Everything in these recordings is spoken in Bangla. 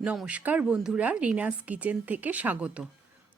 নমস্কার বন্ধুরা, রিনাস কিচেন থেকে স্বাগত।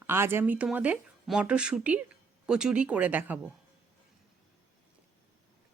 আজ আমি তোমাদের মটরশুঁটির কচুরি করে দেখাবো।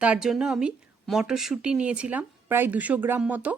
তার জন্য আমি মটরশুঁটি নিয়েছিলাম প্রায় দুশো গ্রাম মতো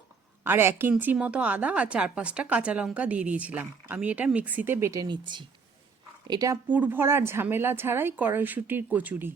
আর এক ইঞ্চি মতো আদা আর চার পাঁচটা কাঁচা লঙ্কা দিয়ে দিয়েছিলাম। আমি এটা মিক্সিতে বেটে নিচ্ছি। এটা পুর ভরার ঝামেলা ছাড়াই কড়াইশুঁটির কচুরি,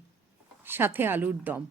সাথে আলুর দম।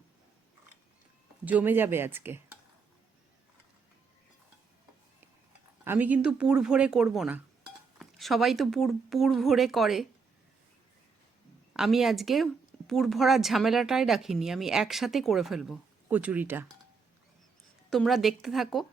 জমে যাবে আজকে। আমি কিন্তু পুর ভরে করব না। সবাই তো পুর পুর ভরে করে। আমি আজকে পুর ভরার ঝামেলাটাই রাখিনি, আমি একসাথে করে ফেলব কচুরিটা। তোমরা দেখতে থাকো।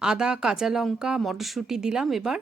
আদা, কাঁচা লঙ্কা, মটরশুঁটি দিলাম এবার।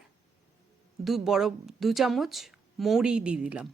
দু বড়, দু চামচ মৌরি দিয়ে দিলাম।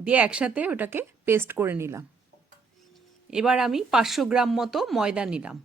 দিয়ে একসাথে ওটাকে পেস্ট করে নিলাম। এবার আমি পাঁচশো গ্রাম মতো ময়দা নিলাম।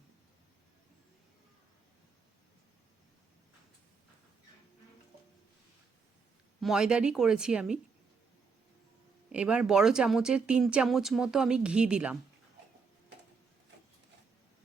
ময়দারই করেছি আমি। এবার বড় চামচের তিন চামচ মতো আমি ঘি দিলাম।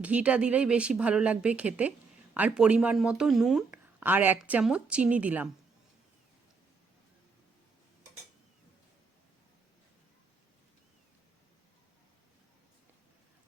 ঘিটা দিলেই বেশি ভালো লাগবে খেতে। আর পরিমাণ মতো নুন আর এক চামচ চিনি দিলাম।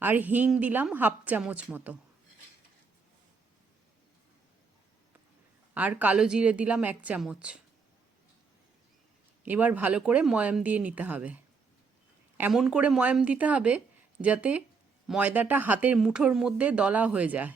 আর হিং দিলাম হাফ চামচ মতো। আর কালো জিরে দিলাম এক চামচ। এবার ভালো করে ময়াম দিয়ে নিতে হবে। এমন করে ময়াম দিতে হবে যাতে ময়দাটা হাতের মুঠোর মধ্যে দলা হয়ে যায়।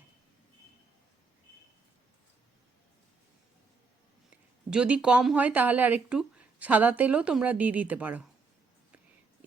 যদি কম হয় তাহলে আর একটু সাদা তেলও তোমরা দিয়ে দিতে পারো।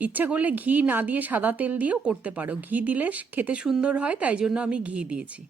ইচ্ছা করলে ঘি না দিয়ে সাদা তেল দিয়েও করতে পারো। ঘি দিলে খেতে সুন্দর হয়, তাই জন্য আমি ঘি দিয়েছি।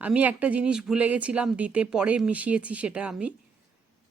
আমি একটা জিনিস ভুলে গেছিলাম, দিতে পরে মিশিয়েছি সেটা আমি।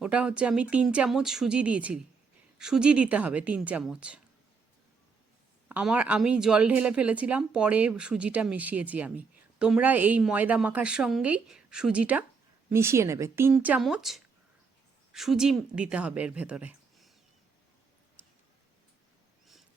ওটা হচ্ছে আমি তিন চামচ সুজি দিয়েছি। সুজি দিতে হবে তিন চামচ। আমার, আমি জল ঢেলে ফেলেছিলাম, পরে সুজিটা মিশিয়েছি আমি। তোমরা এই ময়দা মাখার সঙ্গেই সুজিটা মিশিয়ে নেবে। তিন চামচ সুজি দিতে হবে এর ভেতরে।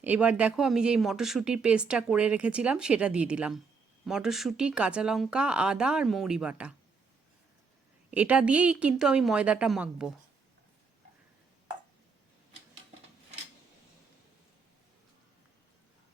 এবার দেখো আমি যেই মটরশুঁটির পেস্টটা করে রেখেছিলাম, সেটা দিয়ে দিলাম। মটরশুঁটি, কাঁচা লঙ্কা, আদা আর মৌরি বাটা। এটা দিয়েই কিন্তু আমি ময়দাটা মাখবো।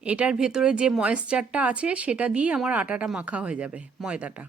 এটার ভেতরে যে ময়েশ্চারটা আছে, সেটা দিয়েই আমার আটাটা মাখা হয়ে যাবে, ময়দাটা।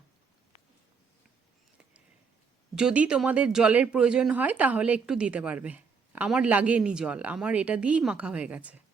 যদি তোমাদের জলের প্রয়োজন হয়, তাহলে একটু দিতে পারবে। আমার লাগেনি জল, আমার এটা দিয়েই মাখা হয়ে গেছে।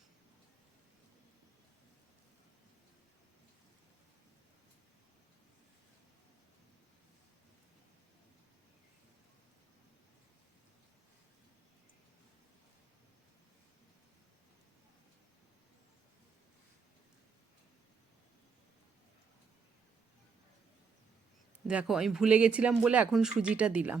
দেখো, আমি ভুলে গেছিলাম বলে এখন সুজিটা দিলাম।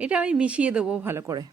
এটা আমি মিশিয়ে দেবো ভালো করে।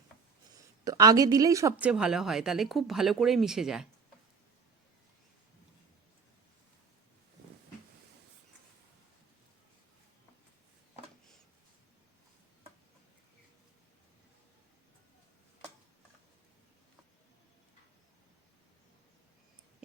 তো আগে দিলেই সবচেয়ে ভালো হয়, তাহলে খুব ভালো করে মিশে যায়।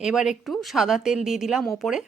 এবার একটু সাদা তেল দিয়ে দিলাম ওপরে।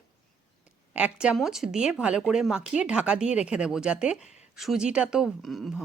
এক চামচ দিয়ে ভালো করে মাখিয়ে ঢাকা দিয়ে রেখে দেবো যাতে সুজিটা তো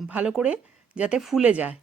ভালো করে যাতে ফুলে যায়।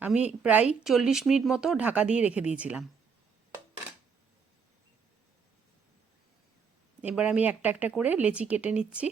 আমি প্রায় চল্লিশ মিনিট মতো ঢাকা দিয়ে রেখে দিয়েছিলাম। এবার আমি একটা একটা করে লেচি কেটে নিচ্ছি।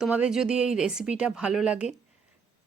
তোমাদের যদি এই রেসিপিটা ভালো লাগে,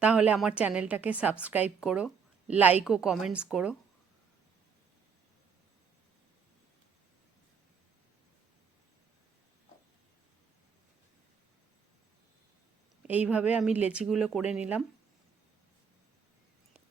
তাহলে আমার চ্যানেলটাকে সাবস্ক্রাইব করো লাইক ও কমেন্টস করো। এইভাবে আমি লেচিগুলো করে নিলাম।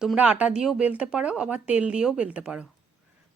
তোমরা আটা দিয়েও বেলতে পারো, আবার তেল দিয়েও বেলতে পারো।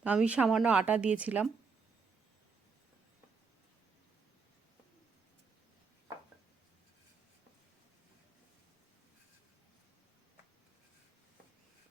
তো আমি সামান্য আটা দিয়েছিলাম।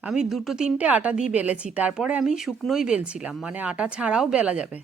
আমি দুটো তিনটে আটা দিয়ে বেলেছি, তারপরে আমি শুকনোই বেলছিলাম মানে আটা ছাড়াও বেলা যাবে।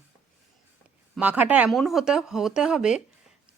মাখাটা এমন হতে হতে হবে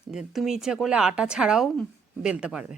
যে তুমি ইচ্ছা করলে আটা ছাড়াও বেলতে পারবে।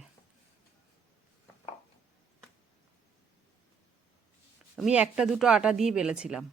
আমি একটা দুটো আটা দিয়ে বেলেছিলাম।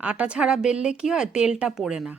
আটা ছাড়া বেললে কি হয়? তেলটা পড়ে না।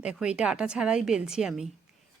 দেখো এটা আটা ছাড়াই বেলছি আমি।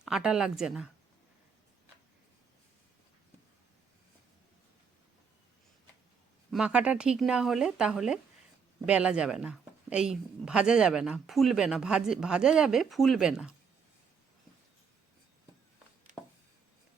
আটা লাগছে না। মাখাটা ঠিক না হলে তাহলে বেলা যাবে না। এই ভাজা যাবে না, ফুলবে না। ভাজে, ভাজা যাবে, ফুলবে না।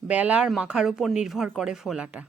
বেলা আর মাখার উপর নির্ভর করে ফোলাটা।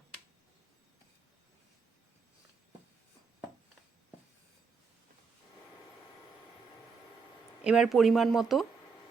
এবার পরিমাণ মতো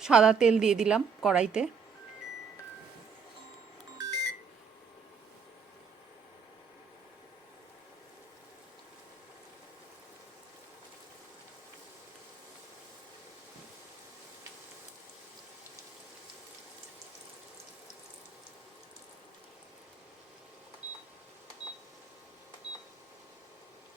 সাদা তেল দিয়ে দিলাম কড়াইতে।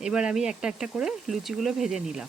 এবার আমি একটা একটা করে লুচিগুলো ভেজে নিলাম।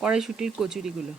কড়াইশুটির কচুরিগুলো।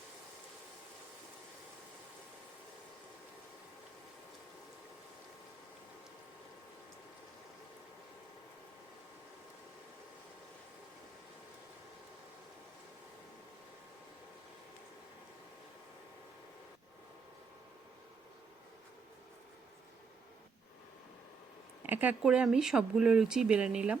এক এক করে আমি সবগুলো লুচি বেড়ে নিলাম।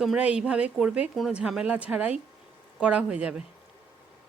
তোমরা এইভাবে করবে, কোনো ঝামেলা ছাড়াই করা হয়ে যাবে।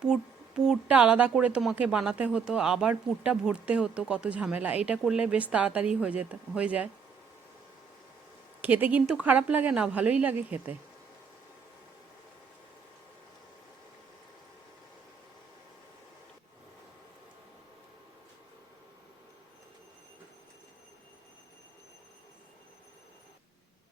পুর পুরটা আলাদা করে তোমাকে বানাতে হতো, আবার পুরটা ভরতে হতো, কত ঝামেলা। এটা করলে বেশ তাড়াতাড়ি হয়ে যেত, হয়ে যায়। খেতে কিন্তু খারাপ লাগে না, ভালোই লাগে খেতে।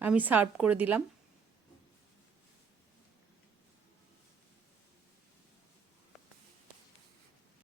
আমি সার্ভ করে দিলাম।